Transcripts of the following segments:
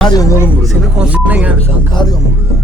arıyorsun oğlum burada? Senin konserine geldik Sen ne arıyorsun burada?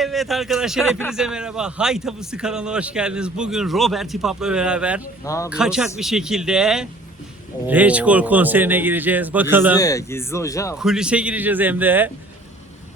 Evet arkadaşlar hepinize merhaba. Hay Tapusu kanalına hoş geldiniz. Bugün Robert Hipap'la beraber kaçak bir şekilde Reçkol konserine gireceğiz. Bakalım Gizli, gizli hocam. kulise gireceğiz hem de.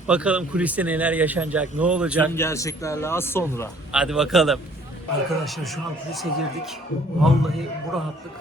Bakalım kuliste neler yaşanacak, ne olacak. Tüm gerçeklerle az sonra. Hadi bakalım. Arkadaşlar şu an kulise girdik. Vallahi bu rahatlık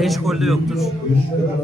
Reçkol'de yoktur.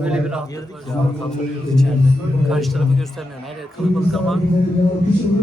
Böyle bir rahatlık var. Oturuyoruz içeride. Karşı tarafı göstermiyorum. Her yer kalabalık ama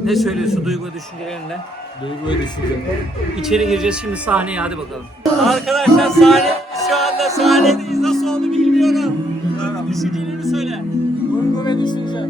ne söylüyorsun duygu ve düşüncelerinle? Duygu ve düşünce. İçeri gireceğiz şimdi sahneye hadi bakalım. Arkadaşlar sahne şu anda sahnedeyiz. Nasıl oldu bilmiyorum. Düşüncelerini söyle. Duygu ve düşünce.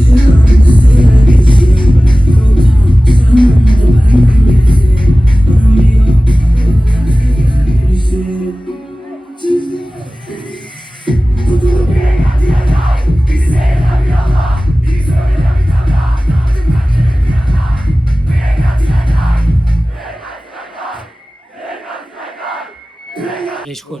Reçkol.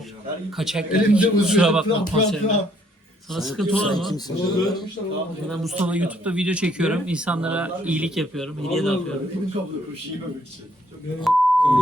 Kaçak girdik. Kusura bakma konserine. Sana sıkıntı olur mu? Ben Mustafa YouTube'da video çekiyorum. İnsanlara iyilik yapıyorum. Hediye dağıtıyorum.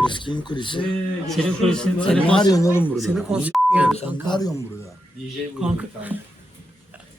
Burası kimin kulisi? Senin kulisin, senin Ne konser. arıyorsun oğlum burada? Senin konser Sen ne arıyorsun burada? Kanka.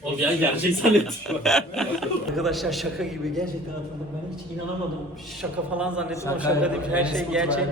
O bir an gerçek zannettim. Arkadaşlar şaka gibi gerçekten atıldım. Ben hiç inanamadım. Şaka falan zannettim ama şaka değil. Her şey gerçek.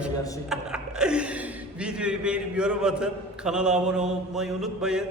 Videoyu beğenip yorum atın. Kanala abone olmayı unutmayın.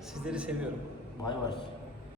Sizleri seviyorum. Bay bay.